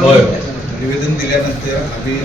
निवेदन दिल्यानंतर आम्ही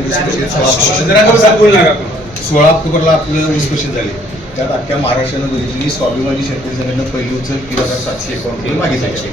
सोळा ऑक्टोबरला आपलं वर्ष झाले. त्यात अख्ख्या महाराष्ट्रानं बघितली स्वाभिमानी शेतकरी संघटनेनं पहिली उचल तीन हजार सातशे एकावन्न रुपये मागितले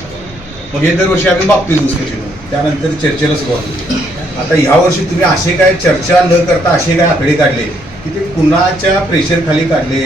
मग हे दरवर्षी आम्ही मागतोय कशी त्यानंतर चर्चेला सुरुवात होती. आता ह्या वर्षी तुम्ही असे काय चर्चा न करता असे काय आकडे काढले की ते कुणाच्या प्रेशर खाली काढले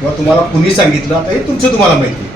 किंवा तुम्हाला कुणी सांगितलं? आता हे तुमचं तुम्हाला माहिती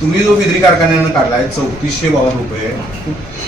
तुम्ही जो बिद्री कारखान्यानं काढलाय चौतीसशे बावन्न रुपये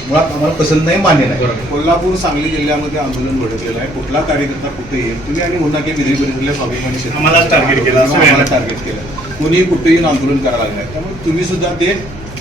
मुळात आम्हाला पसंत नाही मान्य नाही. कोल्हापूर सांगली जिल्ह्यामध्ये आंदोलन भडकलेलं आहे. कुठला कार्यकर्ता कुठे येईल? तुम्ही आणि मुन्ना के बिद्री परिषदेला स्वाभिमानी आम्हालाच target केलं, आम्हाला. टार्गेट केलं. कोणी कुठे येऊन आंदोलन करायला लागलं त्यामुळे तुम्ही सुद्धा ते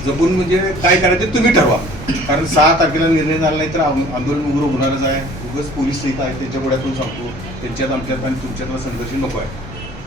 जपून म्हणजे काय करायचं ते तुम्ही ठरवा. कारण सहा तारखेला निर्णय झाला नाही तर आंदोलन उघड होणारच आहे. उगाच पोलीस सहित आहे त्यांच्या गोड्यातून सांगतो. त्यांच्यात आमच्यात आणि तुमच्यातला संघर्ष नको आहे.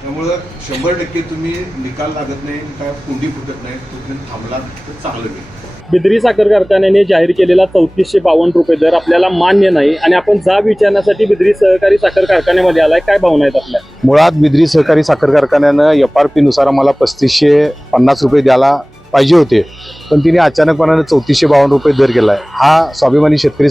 त्यामुळं शंभर टक्के तुम्ही निकाल लागत नाही काय कोंडी फुटत नाही तोपर्यंत थांबला तर चांगलं होईल बिद्री साखर कारखान्याने जाहीर केलेला चौतीसशे बावन्न रुपये दर आपल्याला मान्य नाही आणि आपण जा विचारण्यासाठी बिद्री सहकारी साखर कारखान्यामध्ये आलाय. काय भावना आहेत आपल्या? मुळात बिद्री सहकारी साखर कारखान्यानं एफ आर पीनुसार आम्हाला पस्तीसशे पन्नास रुपये द्यायला पाहिजे होते. पण तिने अचानकपणाने चौतीसशे बावन्न रुपये दर केला आहे हा स्वाभिमानी शेतकरी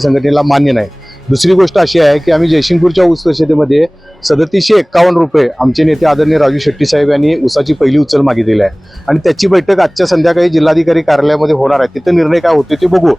संघटनेला मान्य नाही. दुसरी गोष्ट अशी आहे की आम्ही जयसिंगपूरच्या ऊस परिषदेमध्ये सदतीसशे एक्कावन्न रुपये आमचे नेते आदरणीय राजू शेट्टी साहेब यांनी ऊसाची पहिली उचल मागितलेली आहे. आणि त्याची बैठक आजच्या संध्याकाळी जिल्हाधिकारी कार्यालयामध्ये होणार आहे. तिथं निर्णय काय होते ते बघू.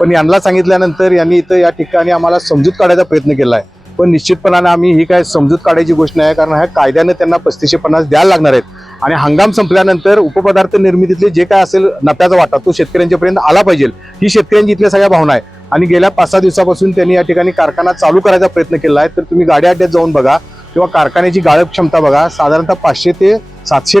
पण यांना सांगितल्यानंतर यांनी इथं या ठिकाणी आम्हाला समजूत काढायचा प्रयत्न केला आहे. पण निश्चितपणाने आम्ही ही काय समजूत काढायची गोष्ट नाही आहे कारण ह्या कायद्याने त्यांना पस्तीसशे पन्नास द्यायला लागणार आहेत. आणि हंगाम संपल्यानंतर उपपदार्थ निर्मितीतले जे काय असेल नफ्याचा वाटा तो शेतकऱ्यांच्यापर्यंत आला पाहिजे. ही शेतकऱ्यांची इथल्या सगळ्या भावना आहे. आणि गेल्या पाच सहा दिवसापासून त्यांनी या ठिकाणी कारखाना चालू करायचा प्रयत्न केला आहे. तर तुम्ही गाड्या अड्ड्यात जाऊन बघा किंवा कारखान्याची गाळप क्षमता बघा. साधारणतः पाचशे ते सातशे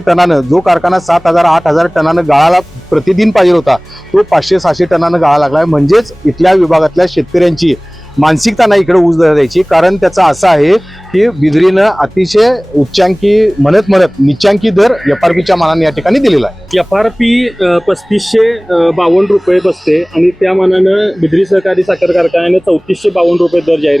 टनानं जो कारखाना सात हजार आठ हजार टनानं गाळाला प्रतिदिन पाहिजे होता तो पाचशे सहाशे टनानं गाळा लागला आहे. म्हणजेच इथल्या विभागातल्या शेतकऱ्यांची मानसिकता नाही इकडे ऊस दर द्यायची. कारण त्याचा असं आहे की बिजरीनं अतिशय उच्चांकी म्हणत म्हणत निच्चांकी दर एफ आर पीच्या मानाने या ठिकाणी दिलेला आहे. एफ आर पी पस्तीसशे बावन्न रुपये बसते आणि त्या मानानं बिद्री सहकारी साखर कारखान्याने चौतीसशे बावन्न रुपये दर जाहीर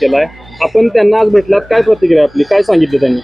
केलाय आपण त्यांना आज भेटलात काय प्रतिक्रिया आपली? काय सांगितलं त्यांनी?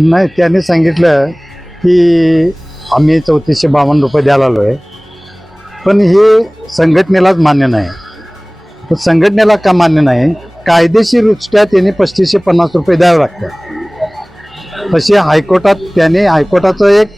नाही त्यांनी सांगितलं की आम्ही चौतीसशे बावन्न रुपये द्यायला आलो आहे पण हे संघटनेलाच मान्य नाही. संघटनेला का मान्य नाही? कायदेशीरदृष्ट्या त्यांनी पस्तीसशे पन्नास रुपये द्यावे लागतात. तशी हायकोर्टात त्याने हायकोर्टाचं एक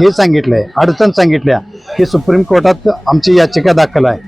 हे सांगितलं आहे अडचण सांगितल्या की सुप्रीम कोर्टात आमची याचिका दाखल आहे.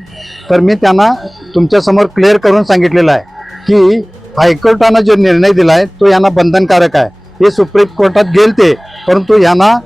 तर मी त्यांना तुमच्यासमोर क्लिअर करून सांगितलेलं आहे की हायकोर्टानं जो निर्णय दिला आहे तो यांना बंधनकारक आहे. हे सुप्रीम कोर्टात गेल ते परंतु यांना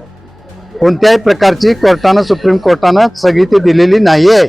कोणत्याही प्रकारची कोर्टानं सुप्रीम कोर्टानं स्थगिती दिलेली नाही आहे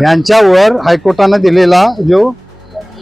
यांच्यावर हायकोर्टानं दिलेला जो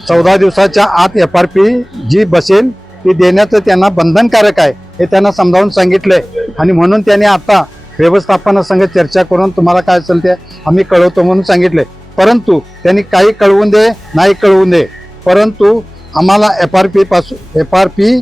चौदा दिवसाच्या आत एफ आर पी जी बसेल ती देण्याचं त्यांना बंधनकारक आहे हे त्यांना समजावून सांगितलंय. आणि म्हणून त्यांनी आता व्यवस्थापनासंग चर्चा करून तुम्हाला काय असेल ते आम्ही कळवतो म्हणून सांगितले परंतु त्यांनी काही कळवून दे नाही कळवून दे परंतु आम्हाला एफ आर पी पासून एफ आर पी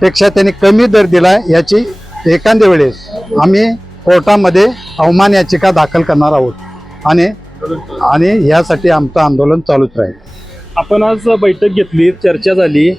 पेक्षा त्यांनी कमी दर दिला याची एखाद्या वेळेस आम्ही कोर्टामध्ये अवमान याचिका दाखल करणार आहोत. आणि आणि यासाठी आमचं आंदोलन चालूच राहील. आपण आज बैठक घेतली चर्चा झाली.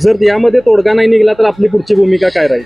जर यामध्ये तोडगा नाही निघाला तर आपली पुढची भूमिका काय राहील?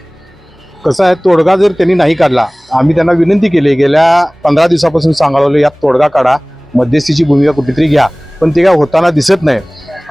कसं आहे तोडगा जर त्यांनी नाही काढला आम्ही त्यांना विनंती केली गेल्या पंधरा दिवसापासून सांगावलं यात तोडगा काढा मध्यस्थीची भूमिका कुठेतरी घ्या. पण ते काय होताना दिसत नाही.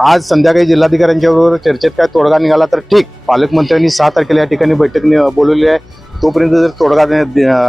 आज संध्याकाळी जिल्हाधिकाऱ्यांच्या बरोबर चर्चेत काय तोडगा निघाला तर ठीक. पालकमंत्र्यांनी सहा तारखेला या ठिकाणी बैठक नि- बोलवली आहे. तोपर्यंत जर तोडगा नि-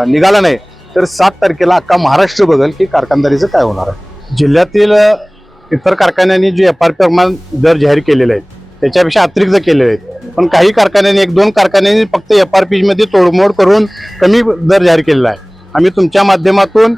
निघाला नाही तर सात तारखेला अख्खा महाराष्ट्र बघल की कारखानदारीचं काय होणार आहे. जिल्ह्यातील इतर कारखान्यांनी जे एफ आर पी प्रमाण दर जाहीर केलेले आहेत त्याच्यापेक्षा अतिरिक्त केलेले आहेत. पण काही कारखान्यांनी एक दोन कारखान्यांनी फक्त एफ आर पीमध्ये तोडमोड करून कमी दर जाहीर केलेला आहे. आम्ही तुमच्या माध्यमातून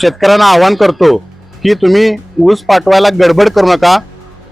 शेतकऱ्यांना आवाहन करतो की तुम्ही ऊस पाठवायला गडबड करू नका.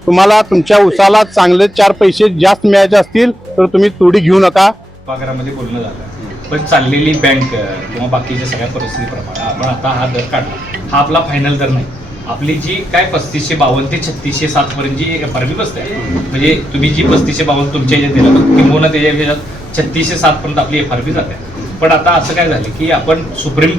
तुम्हाला तुमच्या ऊसाला चांगले चार पैसे जास्त मिळायचे असतील तर तुम्ही तोडी घेऊ नका. पगारामध्ये बोललं जातं पण चाललेली बँक किंवा बाकीच्या सगळ्या परिस्थितीप्रमाणे आपण आता हा दर काढला. हा आपला फायनल दर नाही. आपली जी काय पस्तीसशे बावन्न ते छत्तीसशे सात पर्यंत जी एफ आर पी बसते म्हणजे तुम्ही जी पस्तीसशे बावन्न तुमच्या ह्याच्यात दिलं किंवा त्याच्या ह्याच्यात छत्तीसशे सात पर्यंत आपली एफ आर पी जाते. पण आता असं काय झालं की आपण सुप्रीम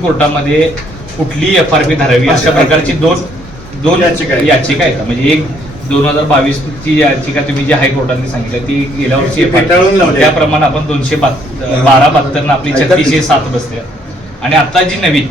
कोर्टामध्ये कुठली एफ आर पी धरावी अशा प्रकारची दोन दोन याचिका. याचिका आहेत. म्हणजे एक दोन हजार बावीस ची याचिका तुम्ही जी हायकोर्टाने सांगितलं ती गेल्या वर्षी. त्याप्रमाणे आपण दोनशे बारा बहात्तर आपली छत्तीसशे सात बसते. आणि आता जी नवीन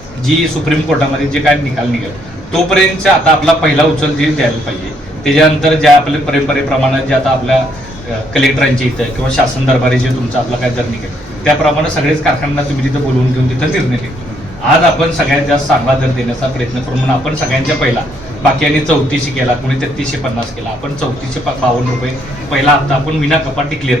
जी सुप्रीम कोर्टामध्ये जे काय निकाल निघेल तोपर्यंत आता आपला पहिला उचल जे द्यायला पाहिजे त्याच्यानंतर ज्या आपल्या परंपरेप्रमाणे जे आता आपल्या अ, कलेक्टरांच्या इथं किंवा शासन दरबारी जे तुमचा आपला काय दर निघेल त्याप्रमाणे सगळेच कारखान्यांना तुम्ही तिथं बोलवून घेऊन तिथं निर्णय घेतो आज आपण सगळ्यात जास्त चांगला दर देण्याचा प्रयत्न करू म्हणून आपण सगळ्यांच्या पहिला बाकी चौतीसशे केला कोणी तेहतीसशे पन्नास केला. आपण चौतीसशे बावन्न रुपये. पहिला हप्ता आपण विना कपात डिक्लेअर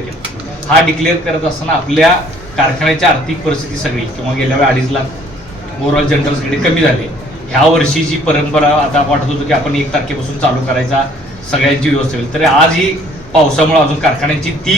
केला. हा डिक्लेअर करत असताना आपल्या कारखान्याची आर्थिक परिस्थिती सगळी किंवा गेल्या वेळी अडीच लाख ओव्हरऑल जनरल सगळे कमी झाले. ह्या वर्षीची परंपरा आता वाटत होतो की आपण एक तारखेपासून चालू करायचा सगळ्यांची व्यवस्था होईल. तरी आज ही पावसामुळे अजून कारखान्यांची ती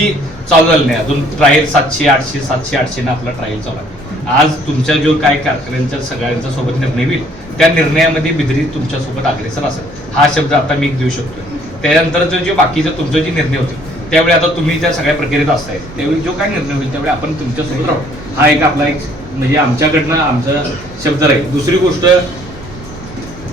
चालू झाली नाही. अजून ट्रायल सातशे आठशे सातशे आठशेनं आपला ट्रायल चालू आहे. आज तुमच्या जो काय कारखान्यांच्या सगळ्यांच्या सोबत निर्णय होईल त्या निर्णयामध्ये बिद्री तुमच्यासोबत अग्रेसर असेल. हा शब्द आता मी देऊ शकतो त्यानंतर जे बाकीचे तुमचे जे निर्णय होते त्यावेळी आता तुम्ही त्या सगळ्या प्रक्रियेत असताय. त्यावेळी जो काय निर्णय होईल त्यावेळी आपण तुमच्यासोबत राहू. हा एक आपला एक म्हणजे आमच्याकडनं आमचा शब्द राहील. दुसरी गोष्ट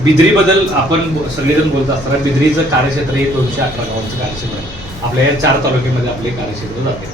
बिद्रीबद्दल आपण सगळेजण बोलत असताना बिद्रीचं कार्यक्षेत्र हे दोनशे अठरा गावांचं कार्यक्षेत्र आहे. आपल्या या चार तालुक्यामध्ये आपले कार्यक्षेत्र जाते.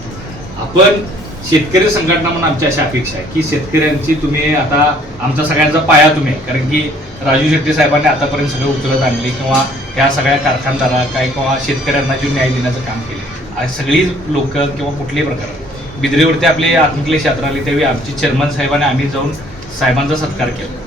आपण शेतकरी संघटना म्हणून आमची अशी अपेक्षा आहे की शेतकऱ्यांची तुम्ही आता आमचा सगळ्यांचा पाया तुम्ही कारण की राजू शेट्टी साहेबांनी आतापर्यंत सगळं उचलत आणले किंवा ह्या सगळ्या कारखानदारा काय किंवा शेतकऱ्यांना जे न्याय देण्याचं काम केले. सगळी लोक किंवा कुठलेही प्रकार बिद्रीवरती आपले आत्मक्लेश यात्रा आली त्यावेळी आमची चेअरमन साहेबांनी आम्ही जाऊन साहेबांचा सत्कार केला.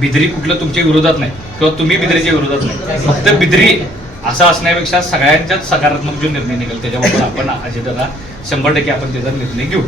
बिद्री कुठलं तुमच्या विरोधात नाही किंवा तुम्ही बिद्रीच्या विरोधात नाही. फक्त बिद्री असं असण्यापेक्षा सगळ्यांच्याच सकारात्मक जो निर्णय निघेल त्याच्याबद्दल आपण अजितदादा शंभर टक्के आपण त्याचा निर्णय घेऊ.